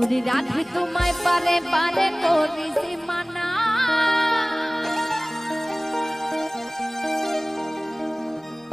ওরে রাধে তোমায় পারে পারে করিছে মানা।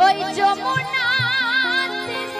ওই যমুনা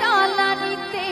তলানিতে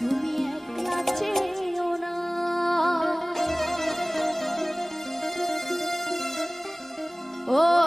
তুমি একলা চেয়েও না। ও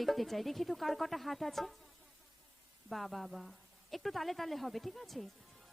দেখতে চাই। দেখি তো কার কটা হাত আছে। বা বা একটু তালে তালে হবে, ঠিক আছে?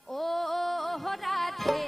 ও, রাধে।